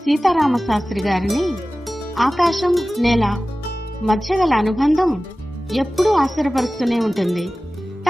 సీతారామ శాస్త్రి గారిని ఆకాశం నేల మధ్య గల అనుబంధం ఎప్పుడూ ఆశ్చర్యపరుస్తూనే ఉంటుంది.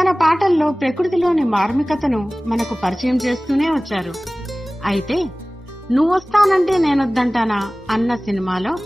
తన పాటల్లో ప్రకృతిలోని మార్మికతను మనకు పరిచయం చేస్తూనే వచ్చారు. అయితే నువ్వొస్తానంటే నేనొద్దంటానా? అన్న సినిమాలో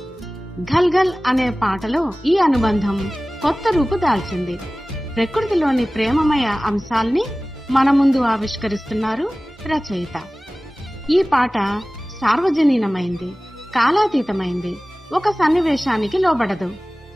ఘల్ ఘల్ అనే పాటలో ఈ అనుబంధం కొత్త రూపు దాల్చింది. ప్రకృతిలోని ప్రేమమయ అంశాల్ని మన ముందు ఆవిష్కరిస్తున్నారు రచయిత. ఈ పాట సార్వజనీనమైంది కాలాతీతమైంది ఒక సన్నివేశానికి లోబడదు.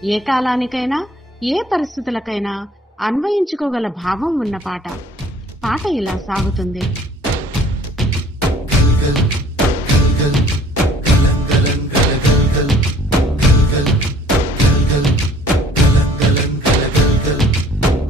ఏ కాలానికైనా ఏ పరిస్థితులకైనా అన్వయించుకోగల భావం ఉన్న పాట. పాట ఇలా సాగుతుంది.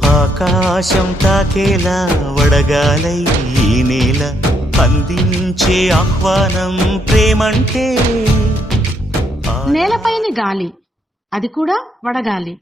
ఆకాశం తాకేలా వడగాలై ఈ నేల అందించే ఆహ్వానం ప్రేమంటే నేలపైన నేలపైని గాలి. అది కూడా వడగాలి.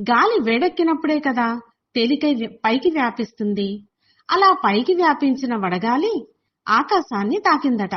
గాలి వేడెక్కినప్పుడే కదా తేలికై పైకి వ్యాపిస్తుంది. అలా పైకి వ్యాపించిన వడగాలి ఆకాశాన్ని తాకిందట.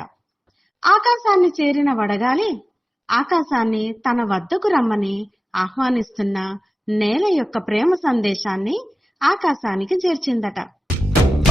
ఆకాశాన్ని చేరిన వడగాలి ఆకాశాన్ని తన వద్దకు రమ్మని ఆహ్వానిస్తున్న నేల యొక్క ప్రేమ సందేశాన్ని ఆకాశానికి చేర్చిందట.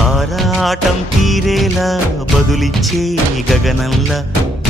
ఆరాటం తీరేలా బదులిచ్చే గగనంలా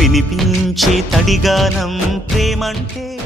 వినిపించే తడిగానం ప్రేమంటే.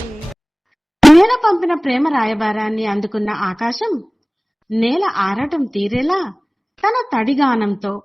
నేల పంపిన ప్రేమ రాయబారాన్ని అందుకున్న ఆకాశం నేల ఆరటం తీరేలా తన తడిగానంతో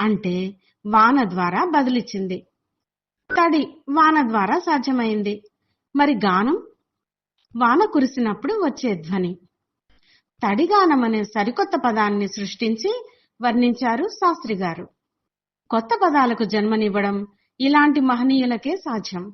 అంటే వాన ద్వారా బదులిచ్చింది. తడి వాన ద్వారా సాధ్యమైంది. మరి గానం? వాన కురిసినప్పుడు వచ్చే ధ్వని. తడిగానం అనే సరికొత్త పదాన్ని సృష్టించి వర్ణించారు శాస్త్రి గారు. కొత్త పదాలకు జన్మనివ్వడం ఇలాంటి మహనీయులకే సాధ్యం.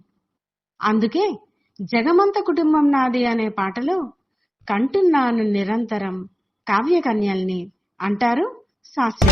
అందుకే జగమంత కుటుంబం నాది అనే పాటలో కంటున్నాను నిరంతరం కావ్యకన్యల్ని అంటారు శాస్త్రి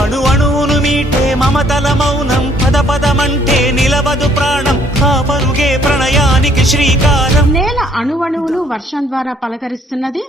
అణు అణువును మీటే మమతల మౌనం పద పదమంటే నిలవదు ప్రాణం ఆ పరుగే ప్రణయానికి శ్రీకారం. నేల అణువణువును వర్షం ద్వారా పలకరిస్తున్నది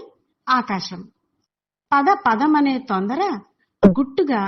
ఆకాశం. పద పదమనే తొందర గుట్టుగా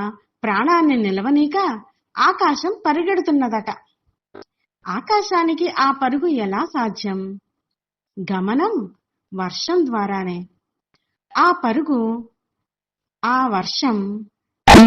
ప్రాణాన్ని నిలవనీక ఆకాశం పరిగెడుతున్నదట. ఆకాశానికి ఆ పరుగు ఎలా సాధ్యం? గమనం వర్షం ద్వారానే. ఆ పరుగు ఆ వర్షం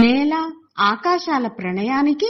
నేల ఆకాశాల ప్రణయానికి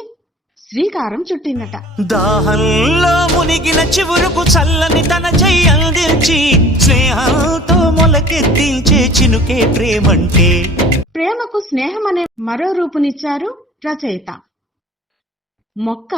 శ్రీకారం చుట్టిందట. దాహంలో మునిగిన చివురుకు చల్లని తన చెయ్యి అందించి స్నేహంతో మొలకెత్తించే చినుకే ప్రేమంటే ప్రేమకు స్నేహం అనే మరో రూపునిచ్చారు రచయిత. మొక్క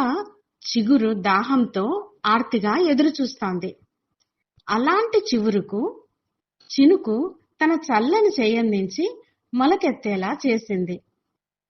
చిగురు దాహంతో ఆర్తిగా ఎదురుచూస్తోంది. అలాంటి చివురుకు చినుకు తన చల్లని చేయందించి మొలకెత్తేలా చేసింది.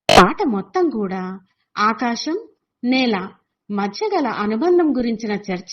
పాట మొత్తం కూడా ఆకాశం నేల మధ్య గల అనుబంధం గురించిన చర్చ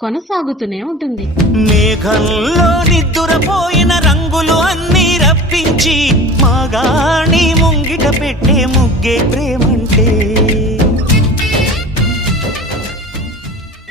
కొనసాగుతూనే ఉంటుంది. మేఘంలో నిద్దురపోయిన రంగులు అన్ని తప్పించి మగాణి ముంగిట పెట్టే ముగ్గే ప్రేమంటే.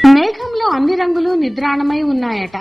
మేఘంలో అన్ని రంగులు నిద్రాణమై ఉన్నాయట.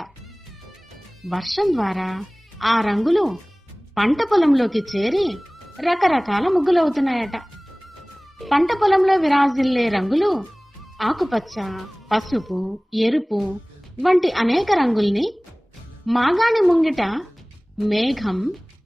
వర్షం ద్వారా ఆ రంగులు పంట పొలంలోకి చేరి రకరకాల ముగ్గులవుతున్నాయట. పంట పొలంలో విరాజిల్లే రంగులు ఆకుపచ్చ పసుపు ఎరుపు వంటి అనేక రంగుల్ని మాగాణి ముంగిట మేఘం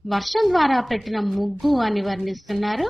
వర్షం ద్వారా పెట్టిన ముగ్గు అని వర్ణిస్తున్నారు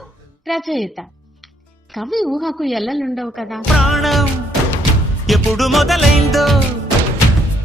రచయిత. కవి ఊహకు ఎల్లలుండవు కదా? ప్రాణం ఎప్పుడు మొదలైందో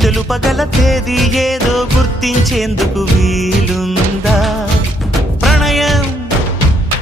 తెలుపగల తేదీ ఏదో గుర్తించేందుకు వీలుందా? ప్రణయం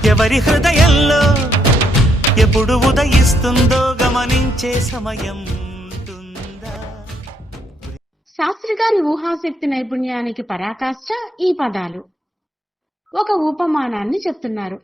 ఎవరి హృదయంలో ఎప్పుడు ఉదయిస్తుందో గమనించే సమయం ఉంటుందా? శాస్త్రి గారి ఊహాశక్తి నైపుణ్యానికి పరాకాష్ట ఈ పదాలు. ఒక ఉపమానాన్ని చెప్తున్నారు.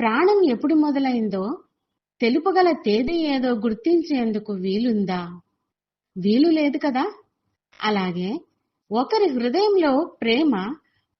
ప్రాణం ఎప్పుడు మొదలైందో తెలుపగల తేదీ ఏదో గుర్తించేందుకు వీలుందా? వీలు లేదు కదా? అలాగే ఒకరి హృదయంలో ప్రేమ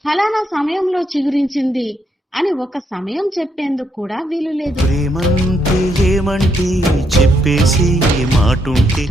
ఫలానా సమయంలో చిగురించింది అని ఒక సమయం చెప్పేందుకు కూడా వీలు లేదు. ప్రేమంటే ఏమంటే చెప్పేసి మాటుంటే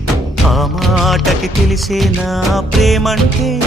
ఆ మాటకి తెలిసేనా ప్రేమంటే?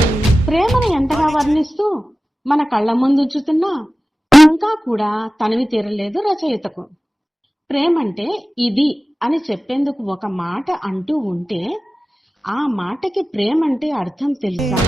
ప్రేమను ఎంతగా వర్ణిస్తూ మన కళ్ళ ముందుంచుతున్నా ఇంకా కూడా తనివి తీరలేదు రచయితకు. ప్రేమంటే ఇది అని చెప్పేందుకు ఒక మాట అంటూ ఉంటే ఆ మాటకి ప్రేమంటే అర్థం తెలుసా?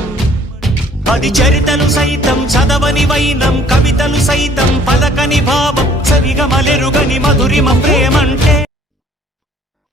అది చరితలు సైతం చదవని వైనం కవితలు సైతం పలకని భావం సరిగమలెరుగని మధురిమ ప్రేమంటే.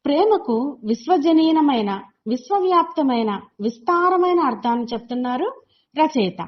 ప్రేమకు విశ్వజనీనమైన విశ్వవ్యాప్తమైన విస్తారమైన అర్థాన్ని చెప్తున్నారు రచయిత.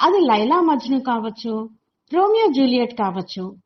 అది లైలా మజ్ను కావచ్చు రోమియో జూలియట్ కావచ్చు.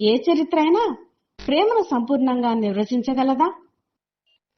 ఏ చరిత్ర అయినా ప్రేమను సంపూర్ణంగా నిర్వచించగలదా?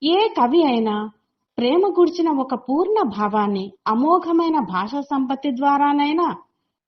ఏ కవి అయినా ప్రేమ గుర్చిన ఒక పూర్ణ భావాన్ని అమోఘమైన భాషా సంపత్తి ద్వారానైనా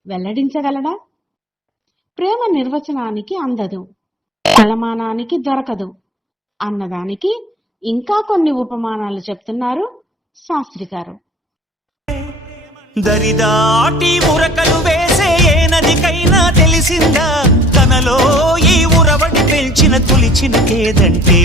వెల్లడించగలదా? ప్రేమ నిర్వచనానికి అందదు కొలమానానికి దొరకదు. అన్నదానికి ఇంకా కొన్ని ఉపమానాలు చెప్తున్నారు శాస్త్రి గారు. దరిదాటి ఉరకలు వేసే ఏ నదికైనా తెలిసిందా? తనలో ఈ ఉరవడి పెంచిన తులిచిన కేదంటే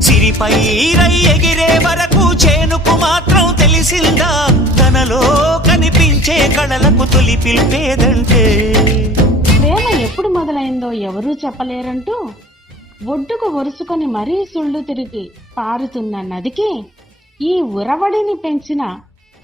సిరిపై రై ఎగిరే వరకు చేనుకు మాత్రం తెలిసిందా? తనలో కనిపించే కళలకు తొలి పిలిపేదంటే? ప్రేమ ఎప్పుడు మొదలైందో ఎవరూ చెప్పలేరంటూ ఒడ్డుకు ఒరుసుకొని మరీ సుళ్ళు తిరిగి పారుతున్న నదికి ఈ ఉరవడిని పెంచిన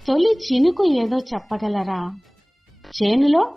తొలి చినుకు ఏదో చెప్పగలరా? చేనులో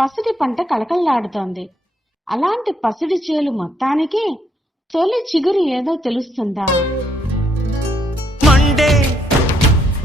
పసిడి పంట కళకళలాడుతోంది. అలాంటి పసిడి చేలు మొత్తానికి తొలి చిగురు ఏదో తెలుస్తుందా? మండే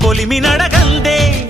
పొలిమి నడగందే.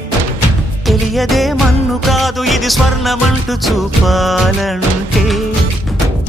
తెలియదే మన్ను కాదు ఇది స్వర్ణమంటూ చూపాలంటే.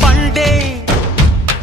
పండే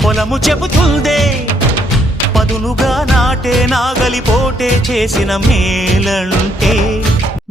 పొలము చెబుతుందే. పదునుగా నాటే నాగలి పోటే చేసిన మేలంటే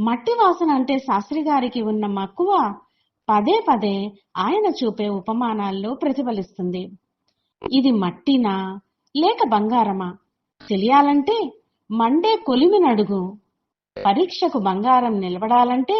మట్టి వాసన అంటే శాస్త్రి గారికి ఉన్న మక్కువ పదే పదే ఆయన చూపే ఉపమానాల్లో ప్రతిఫలిస్తుంది. ఇది మట్టినా లేక బంగారమా? తెలియాలంటే మండే కొలిమినడుగు. పరీక్షకు బంగారం నిలబడాలంటే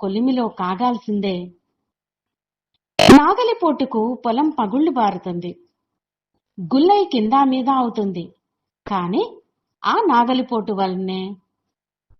కొలిమిలో కాగాల్సిందే. నాగలిపోటుకు పొలం పగుళ్ళు బారుతుంది. గుల్లై కింద మీద అవుతుంది. కాని ఆ నాగలిపోటు వల్లనే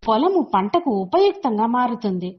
పొలము పంటకు ఉపయుక్తంగా మారుతుంది.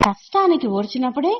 కష్టానికి ఓర్చినప్పుడే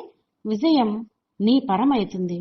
విజయం నీ పరమైతుంది.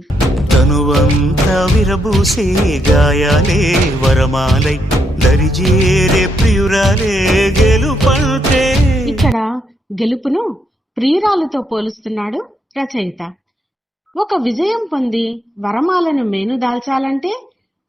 తనువంతా విరబూసే గాయాలే వరమాలై దరిజేరే ప్రియురాలే గెలుపంటే ఇక్కడ గెలుపును ప్రియురాలతో పోలుస్తున్నాడు రచయిత. ఒక విజయం పొంది వరమాలను మేనుదాల్చాలంటే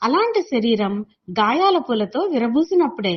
అలాంటి శరీరం గాయాల పూలతో విరబూసినప్పుడే.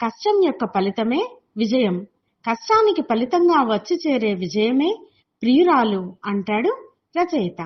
కష్టం యొక్క ఫలితమే విజయం. కష్టానికి ఫలితంగా వచ్చి చేరే విజయమే ప్రియురాలు అంటాడు రచయిత.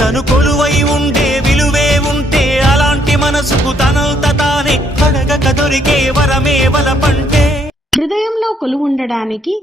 తను కొలువై ఉండే విలువే ఉంటే అలాంటి మనసుకు తనంత తానే అడగక దొరికే వరమే వలపంటే. హృదయంలో కొలువుండడానికి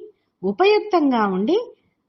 ఉపయుక్తంగా ఉండి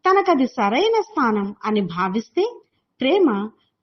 తనకది సరైన స్థానం అని భావిస్తే ప్రేమ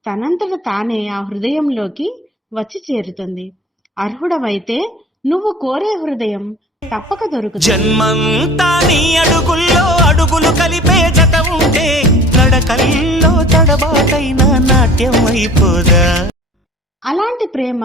తనంతట తానే ఆ హృదయంలోకి వచ్చి చేరుతుంది. అర్హుడవైతే నువ్వు కోరే హృదయం తప్పక దొరుకుతుంది. జన్మంతా నీ అడుగుల్లో అడుగులు కలిపే జత ఉంటే నడకల్లో తడబాటైన నాట్యం అయిపోదా? అలాంటి ప్రేమ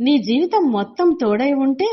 నీ జీవితం మొత్తం తోడై ఉంటే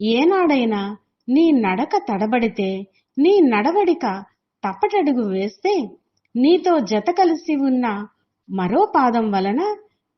ఏనాడైనా నీ నడక తడబడితే నీ నడవడిక తప్పటడుగు వేస్తే నీతో జత కలిసి ఉన్న మరో పాదం వలన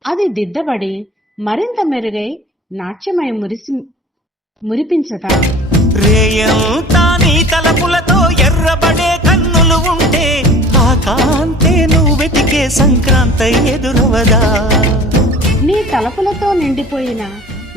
అది దిద్దబడి మరింత మెరుగై నాట్యమై మురిసి మురిపించదా రేయంతా నీ తలపులతో ఎర్రబడే కన్నులు ఉంటే ఆ కాంతే నువ్వు వెతికే సంక్రాంతి ఎదురవదా? నీ తలపులతో నిండిపోయిన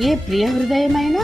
ఏ ప్రియ హృదయమైనా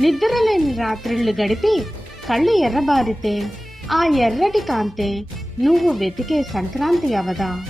నిద్రలేని రాత్రిళ్ళు గడిపి కళ్ళు ఎర్రబారితే ఆ ఎర్రటి కాంతే నువ్వు వెతికే సంక్రాంతి అవదా?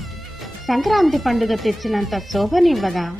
సంక్రాంతి పండుగ తెచ్చినంత శోభనివ్వదా?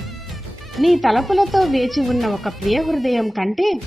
నీ తలపులతో వేచి ఉన్న ఒక ప్రియ హృదయం కంటే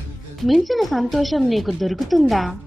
మించిన సంతోషం నీకు దొరుకుతుందా?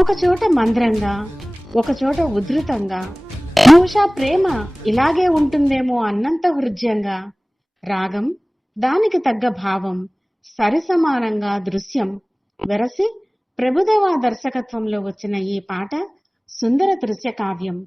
ఒకచోట మంద్రంగా ఒక చోట ఉధృతంగా. బహుశా ప్రేమ ఇలాగే ఉంటుందేమో అన్నంత హృద్యంగా. రాగం దానికి తగ్గ భావం సరిసమానంగా దృశ్యం. వెరసి ప్రభుదేవ దర్శకత్వంలో వచ్చిన ఈ పాట సుందర దృశ్య కావ్యం.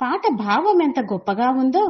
పాట భావం ఎంత గొప్పగా ఉందో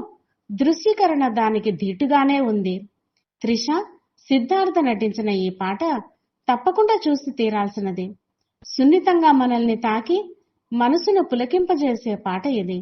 దృశ్యీకరణ దానికి ధీటుగానే ఉంది. త్రిష సిద్ధార్థ నటించిన ఈ పాట తప్పకుండా చూసి తీరాల్సినది. సున్నితంగా మనల్ని తాకి మనసును పులకింపజేసే పాట ఇది.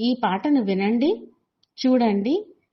ఈ పాటను వినండి చూడండి